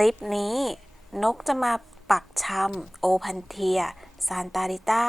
ลิปนี้ นกจะมาปักชำโอพันเทียซานตาริต้า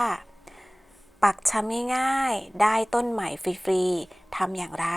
ปักชำง่ายๆ ได้ต้นใหม่ฟรีๆทำอย่างไร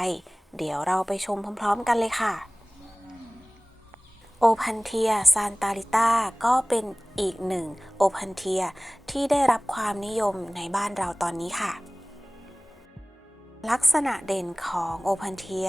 เดี๋ยวเราไปชมพร้อมๆกันเลยค่ะโอพันเทียซานตาริต้าก็เป็นอีกหนึ่งโอพันเทียที่ได้รับความนิยมในบ้านเราตอนนี้ค่ะ ลักษณะเด่นของโอพันเทีย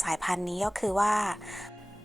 สายพันธุ์นี้ก็คือว่า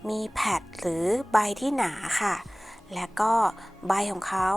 มีแผดหรือใบที่หนาค่ะ และก็ใบของเขา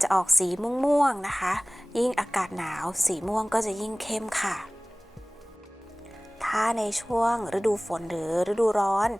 จะออกสีม่วงๆนะคะ ยิ่งอากาศหนาวสีม่วงก็จะยิ่งเข้มค่ะ ถ้าในช่วงฤดูฝนหรือฤดูร้อน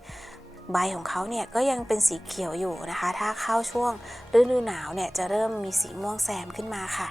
ใบของเขาเนี่ยก็ยังเป็นสีเขียวอยู่นะคะ ถ้าเข้าช่วงฤดูหนาวเนี่ยจะเริ่มมีสีม่วงแซมขึ้นมาค่ะ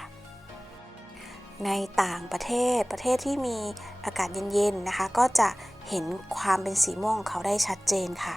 ในต่างประเทศประเทศที่มีอากาศเย็นๆนะคะ ก็จะเห็นความเป็นสีม่วงเขาได้ชัดเจนค่ะ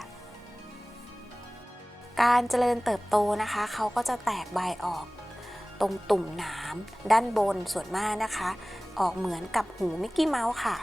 การเจริญเติบโตนะคะเขาก็จะแตกใบออก ตรงตุ่มหนามด้านบนส่วนมากนะคะ ออกเหมือนกับหูมิกกี้เมาส์ค่ะ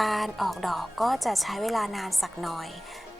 การออกดอกก็จะใช้เวลานานสักหน่อย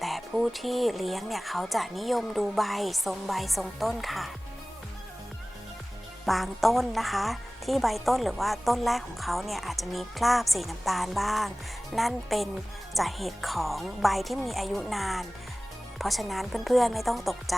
แต่ผู้ที่เลี้ยงเนี่ยเขาจะนิยมดูใบทรงใบทรงต้นค่ะ บางต้นนะคะที่ใบต้นหรือว่าต้นแรกของเขาเนี่ยอาจจะมีคราบสีน้ำตาลบ้าง นั่นเป็นจากเหตุของใบที่มีอายุนาน ราะฉะนั้นเพื่อนๆไม่ต้องตกใจ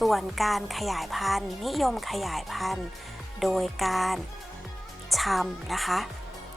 ส่วนการขยายพันธุ์ นิยมขยายพันธุ์ โดยการชำนะคะ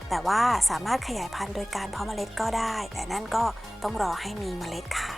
แต่ว่าสามารถขยายพันธุ์โดยการเพาะเมล็ดก็ได้ แต่นั่นก็ต้องรอให้มีเมล็ดค่ะ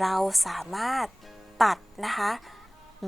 เราสามารถตัดนะคะ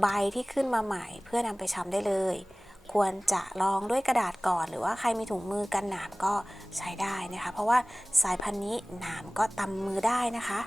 ใบที่ขึ้นมาใหม่เพื่อนำไปชำได้เลย ควรจะลองด้วยกระดาษก่อน หรือว่าใครมีถุงมือกันหนามก็ใช้ได้นะคะ เพราะว่าสายพันธุ์นี้หนามก็ตำมือได้นะคะ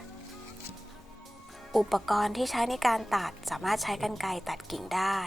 อุปกรณ์ที่ใช้ในการตัดสามารถใช้กรรไกรตัดกิ่งได้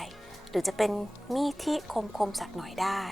หรือจะเป็นมีดที่คมๆสักหน่อยได้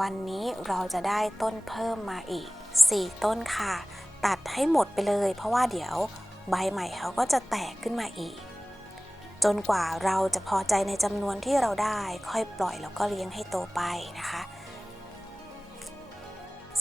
วันนี้เราจะได้ต้นเพิ่มมาอีก 4 ต้นค่ะ ตัดให้หมดไปเลย เพราะว่าเดี๋ยว ใบใหม่เขาก็จะแตกขึ้นมาอีก จนกว่าเราจะพอใจในจำนวนที่เราได้ ค่อยปล่อยแล้วก็เลี้ยงให้โตไปนะคะ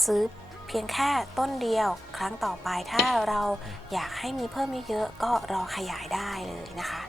ซื้อเพียงแค่ต้นเดียวครั้งต่อไปถ้าเราอยากให้มีเพิ่มเยอะๆก็รอขยายได้เลยนะคะ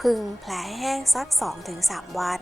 พึงแผลแห้งสัก 2-3 วัน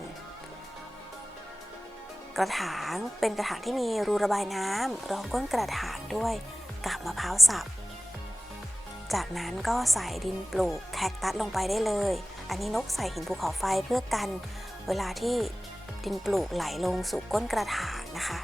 กระถางเป็นกระถางที่มีรูระบายน้ำรองก้นกระถางด้วย กาบมะพร้าวสับ จากนั้นก็ใส่ดินปลูกแคคตัสลงไปได้เลย อันนี้นกใส่หินภูเขาไฟเพื่อกันเวลาที่ดินปลูกไหลลงสู่ก้นกระถางนะคะ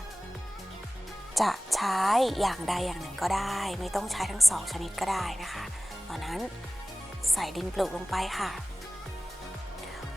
จะใช้อย่างใดอย่างหนึ่งก็ได้ ไม่ต้องใช้ทั้งสองชนิดก็ได้นะคะตอนนั้นใส่ดินปลูกลงไปค่ะ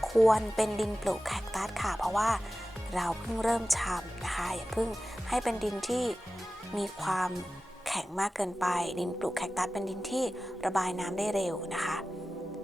ควรเป็นดินปลูกแคคตัสค่ะ เพราะว่าเราเพิ่งเริ่มชำนะคะ อย่าเพิ่งให้เป็นดินที่มีความ แข็งมากเกินไป ดินปลูกแคคตัสเป็นดินที่ระบายน้ำได้เร็วนะคะ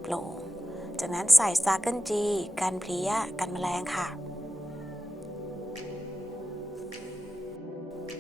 โปร่งจากนั้นใส่ซาเกิลจีกันเพลียกันแมลงค่ะ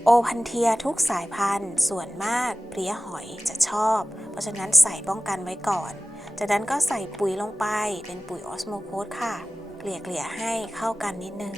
โอพันเทียทุกสายพันธุ์ส่วนมากเพลียหอยจะชอบ เพราะฉะนั้นใส่ป้องกันไว้ก่อน จากนั้นก็ใส่ปุ๋ยลงไปเป็นปุ๋ยออสโมโคสค่ะ เกลี่ยเกลี่ยให้เข้ากันนิดนึง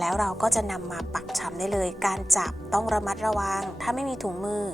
แล้วเราก็จะนำมาปักชำได้เลย การจับต้องระมัดระวัง ถ้าไม่มีถุงมือ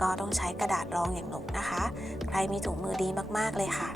ก็ต้องใช้กระดาษรองอย่างหนกนะคะ ใครมีถุงมือดีมากๆเลยค่ะ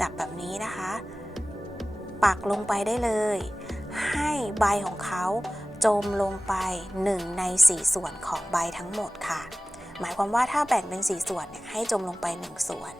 จับแบบนี้นะคะ ปักลงไปได้เลย ให้ใบของเขาจมลงไป 1 ใน 4 ส่วนของใบทั้งหมดค่ะ หมายความว่าถ้าแบ่งเป็น 4 ส่วนเนี่ยให้จมลงไป 1 ส่วน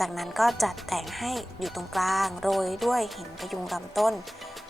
จากนั้นก็จัดแต่งให้อยู่ตรงกลางโรยด้วยหินพยุงลำต้น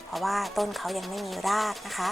เพราะว่าต้นเขายังไม่มีรากนะคะ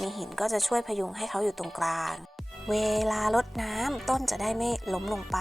มีหินก็จะช่วยพยุงให้เขาอยู่ตรงกลาง เวลารดน้ำต้นจะได้ไม่ล้มลงไป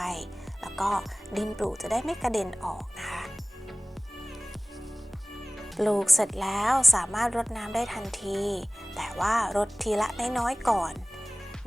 แล้วก็ดินปลูกจะได้ไม่กระเด็นออกนะคะปลูกเสร็จแล้วสามารถรดน้ำได้ทันที แต่ว่ารดทีละน้อยๆก่อน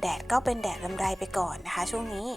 แดดก็เป็นแดดลำไรไปก่อนนะคะช่วงนี้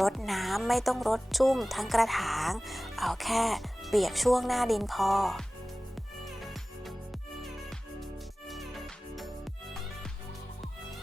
รดน้ำไม่ต้องรดชุ่มทั้งกระถาง เอาแค่เปียกช่วงหน้าดินพอ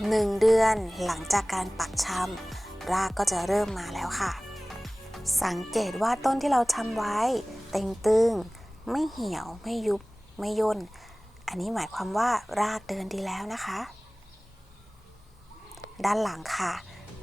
1เดือนหลังจากการปักชำรากก็จะเริ่มมาแล้วค่ะ สังเกตว่าต้นที่เราทำไว้ เต็งตึง ไม่เหี่ยวไม่ยุบไม่ย่น อันนี้หมายความว่ารากเดินดีแล้วนะคะ ด้านหลังค่ะ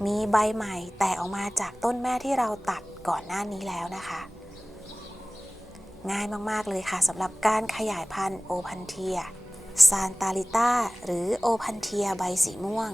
มีใบใหม่แตกออกมาจากต้นแม่ที่เราตัดก่อนหน้านี้แล้วนะคะ ง่ายมากๆเลยค่ะสำหรับการขยายพันธุ์โอพันเทียซานตาลิต้าหรือโอพันเทียใบสีม่วง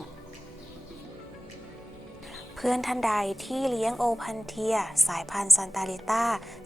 เพื่อนท่านใดที่เลี้ยงโอพันเทีย สายพันธุ์ซานตาลิต้า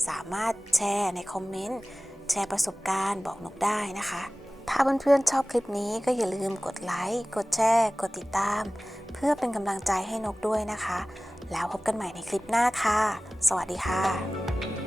สามารถแชร์ในคอมเมนต์แชร์ประสบการณ์บอกนกได้นะคะ ถ้าเพื่อนๆชอบคลิปนี้ก็อย่าลืมกดไลค์ กดแชร์ กดติดตาม เพื่อเป็นกำลังใจให้นกด้วยนะคะ แล้วพบกันใหม่ในคลิปหน้าค่ะ สวัสดีค่ะ